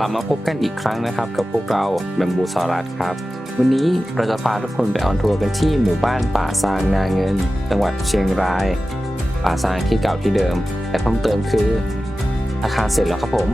ลับมาพบกันอีกครั้งนะครับ กับพวกเราแบมบูซอรัสครับ วันนี้เราจะพาทุกคนไปออนทัวร์กันที่หมู่บ้านป่าซางนาเงิน จังหวัดเชียงราย ป่าซางที่เก่าที่เดิม แต่เพิ่มเติมคือ อาคารเสร็จแล้วครับผม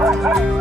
ป่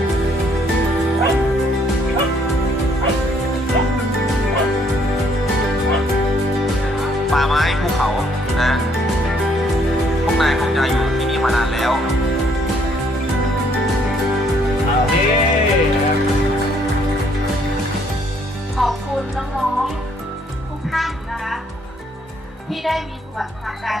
ที่ได้มีส่วนผลักดัน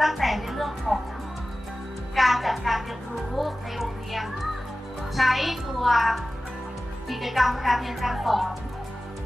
ตั้งแต่ในเรื่องของการจัดการเรียนรู้ในโรงเรียน ใช้ตัวกิจกรรมการเรียนการสอน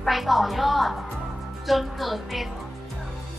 ไปต่อยอด จนเกิดเป็น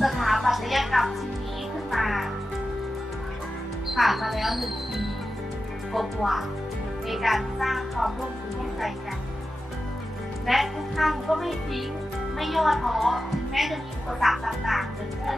สถาปัตยกรรมชิ้นนี้ขึ้นมาผ่านมาแล้วหนึ่งปีกว่าในการสร้างความร่วมมือร่วมใจกัน และทุกท่านก็ไม่ทิ้งไม่ย่อท้อ แม้จะมีอุปสรรคต่างๆเกิดขึ้น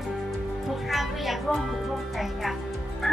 ทุกท่านก็ยังร่วมมือร่วมใจกัน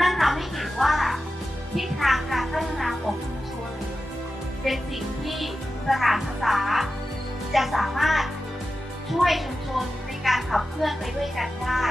นั่นทำให้เห็นว่าทิศทางการพัฒนาของชุมชน เป็นสิ่งที่สถานศึกษา จะสามารถช่วยชุมชนในการขับเคลื่อนไปด้วยกันได้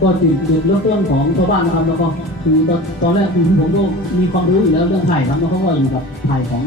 ก็จุดจุดเริ่มต้นของชาวบ้านนะครับแล้วก็คือตอนตอนแรกคือผมก็มีความรู้อยู่แล้วเรื่องไผ่ครับแล้วเขาก็อยู่กับไผ่ของ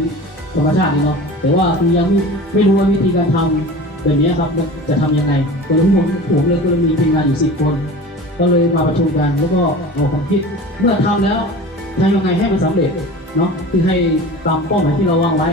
ธรรมชาตินี่เนาะแต่ว่าคือยังไม่รู้ว่าวิธีการทำ แบบนี้ครับจะทำยังไงก็เลยผมผมเลยก็เลยมีทีมงานอยู่สิบคน ก็เลยมาประชุมกันแล้วก็เอาความคิดเมื่อทำแล้วทำยังไงให้มันสำเร็จเนาะคือให้ตามเป้าหมายที่เราวางไว้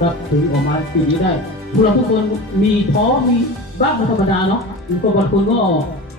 ก็ถึงออกมาปีนี้ได้พวกเราทุกคนมีท้อมีบ้างเป็นธรรมดาเนาะก็บางคนก็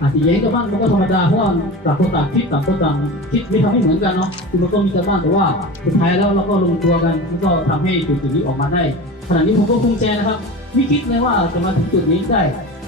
อาจจะแย้งกันบ้างมันก็ธรรมดาเพราะว่าต่างคนต่างคิดต่างคนต่างคิดไม่ทำให้เหมือนกันเนาะคือมันก็มีกันบ้างแต่ว่าสุดท้ายแล้วเราก็ลงตัวกันก็ทำให้จุดจุดนี้ออกมาได้ขณะนี้ผมก็ภูมิใจนะครับ ไม่คิดเลยว่าจะมาถึงจุดนี้ได้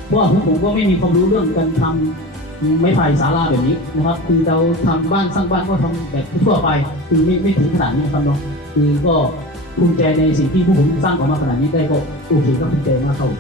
เพราะว่าผมก็ไม่มีความรู้เรื่องการทำไม้ไผ่ศาลาแบบนี้นะครับ คือเราทำบ้านสร้างบ้านก็ทำแบบทั่วไป คือไม่ไม่ถึงขนาดนี้ครับเนาะคือก็ภูมิใจในสิ่งที่พวกผมสร้างออกมาขนาดนี้ได้ก็โอเคก็ภูมิใจมากครับ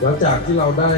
หลังจากที่เราได้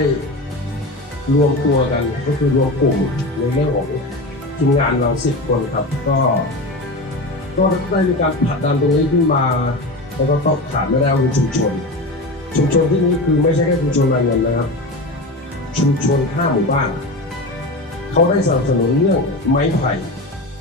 รวมตัวกันก็คือรวมกลุ่มในเรื่องของทีมงานเราสิบคนครับ ก็ ก็ได้มีการผลักดันตรงนี้ขึ้นมา แล้วก็ต้องขาดไม่ได้ก็คือชุมชน ชุมชนที่นี้คือไม่ใช่แค่ชุมชนรายเงินนะครับ ชุมชนห้าหมู่บ้าน เขาได้สนับสนุนเรื่องไม้ไผ่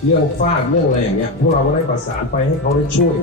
เรื่องฟาดเรื่องอะไรอย่างเงี้ยพวกเราก็ได้ประสานไปให้เขาได้ช่วย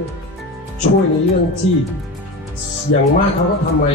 ช่วยในเรื่องที่อย่างมากเขาก็ทำอะไร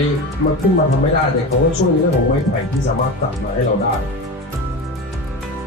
มาขึ้นมาทำไม่ได้แต่เขาก็ช่วยในเรื่องของไม้ไผ่ที่สามารถตัดมาให้เราได้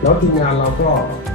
แล้วทีมงานเราก็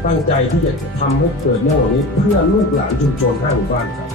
ตั้งใจที่จะทำให้เกิดเรื่องเหล่านี้ เพื่อลูกหลานชุมชนห้าหมู่บ้านครับ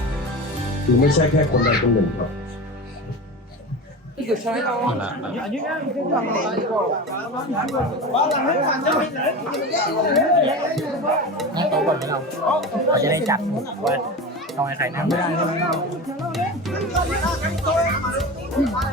คือไม่ใช่แค่คนใดคนหนึ่งครับ เราจะได้จัดว่าต้องให้ใครนั่งไม่ได้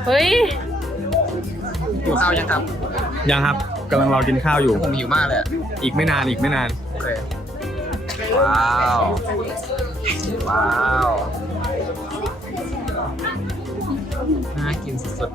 เฮ้ยอยู่ข้าวยังครับยังครับกำลังรอกินข้าวอยู่ ผมหิวมากเลยอะอีกไม่นานอีกไม่นาน โอเคว้าว ว้าว น่ากินสุด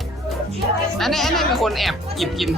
ๆอันนี้อันนี้เป็นคนแอบหยิบกิน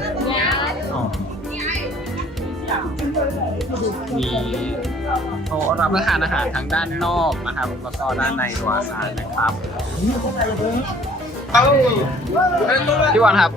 อ๋อมีโต๊ะรับประทานอาหารทั้งด้านนอกนะครับแล้วก็ด้านในตัวอาคารนะครับพี่บอลครับ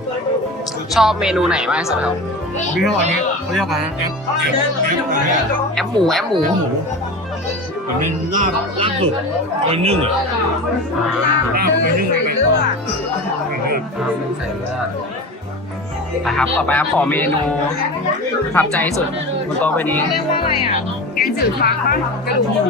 ชอบเมนูไหนมากที่สุดครับนี่เขาอันนี้เขาเรียกอะไรนะแอปแอปแอปแอปหมูแอปหมู มันเป็นลาบลาบสุกเป็นนึ่งอะลาบเป็นนึ่งอะไรไปใส่เลือดนะครับต่อไปครับขอเมนูประทับใจสุดบนโต๊ะไปนี้เรียกว่าอะไรอะแกงจืดฟักป่ะกระดูกหมู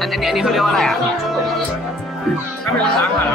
อันนี้อันนี้เขาเรียกว่าอะไรอะถ้าเป็นช้างอะ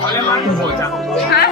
เขาเรียกว่าโหจักฮะ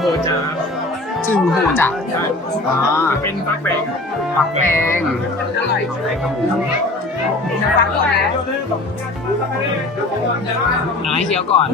โหจัก จึงโหจักใช่อ่าเป็นฟักแปงปักแปงฟังก่อนนะน้าให้เคี้ยวก่อน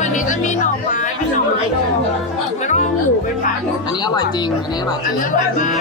วันนี้จะมีหน่อไม้เป็นหน่อไม้ดองแล้วก็หมูเป็นผัดอันนี้อร่อยจริง อันนี้อร่อยจอัรินงนี้อร่อยมาก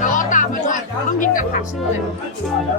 แล้วก็ตามมาด้วยต้องกินกับผักชื่อเลย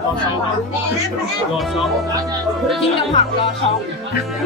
รอช็อปกินกับผักรอช็อก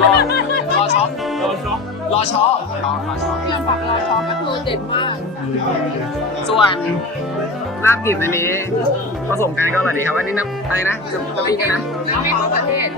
รอรอช็อปรอช็อป รอช็อปรอรอช็อปกินกับผักรอช็อกก็คือเด็ดมาก ส่วนลาบดิบอันนี้ผสมกันก็แบบนี้ครับอันนี้น้ำอะไรนะน้ำพริกกันนะแล้วมีมะเขือเทศ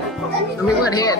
น้ำพริกมะเขือเทศ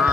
อ่า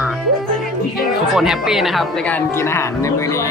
ทุกคนแฮปปี้นะครับในการกินอาหารในมื้อนี้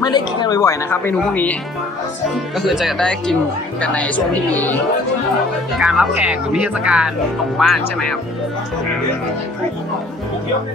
ไม่ได้กินกันบ่อยๆนะครับเมนูพวกนี้ ก็คือจะได้กินกันในช่วงที่มีการรับแขกหรือมีเทศกาลของบ้านใช่ไหมครับ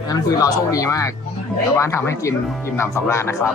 นั่นคือเราโชคดีมาก ชาวบ้านทำให้กินอิ่มหนำสำราญนะครับ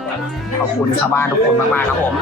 ขอบคุณชาวบ้านทุกคนมากๆครับผม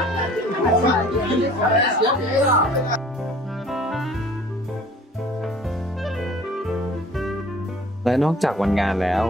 และนอกจากวันงานแล้ว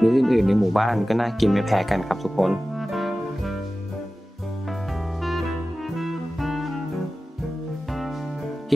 มื้ออื่นๆในหมู่บ้านก็น่ากินไม่แพ้กันครับทุกคน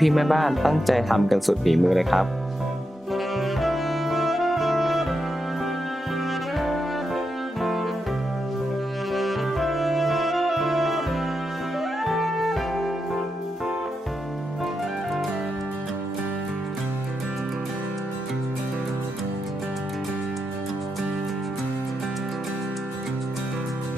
พี่ๆแม่บ้านตั้งใจทำกันสุดฝีมือเลยครับ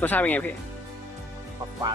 รสชาติเป็นไงพี่ ปักปลา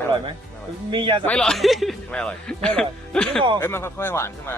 อร่อยไหมมียาไม่อร่อยไม่อร่อยไม่อร่อยไม่บอกเอ้ยมันค่อยๆหวานขึ้นมา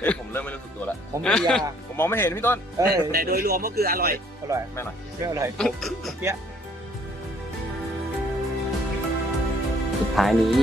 เอ้ยผมเริ่มไม่รู้สึกตัวแล้วผมมียา ผมมองไม่เห็นพี่ต้นเออแต่โดยรวมก็คืออร่อย อร่อยไม่อร่อยไม่อร่อยเมื่อกี้สุดท้ายนี้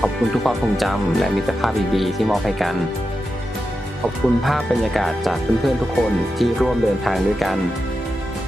ขอบคุณทุกความทรงจำและมิตรภาพดีๆที่มอบให้กัน ขอบคุณภาพบรรยากาศจากเพื่อนๆทุกคนที่ร่วมเดินทางด้วยกัน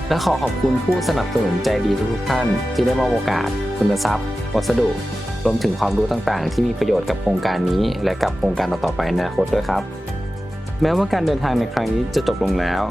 และขอขอบคุณผู้สนับสนุนใจดีทุกท่านที่ได้มอบโอกาสทุนทรัพย์ วัสดุ รวมถึงความรู้ต่างๆ ที่มีประโยชน์กับโครงการนี้ และกับโครงการต่อๆไปในอนาคตด้วยครับ แม้ว่าการเดินทางในครั้งนี้จะจบลงแล้ว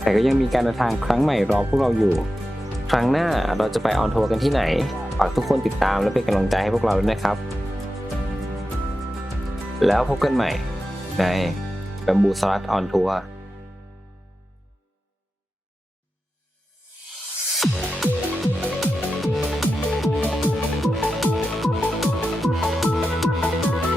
แต่ก็ยังมีการเดินทางครั้งใหม่รอพวกเราอยู่ ครั้งหน้าเราจะไปออนทัวร์กันที่ไหนฝากทุกคนติดตามและเป็นกำลังใจให้พวกเราด้วยนะครับ แล้วพบกันใหม่ใน b บ m บูสลัดออนทัวร์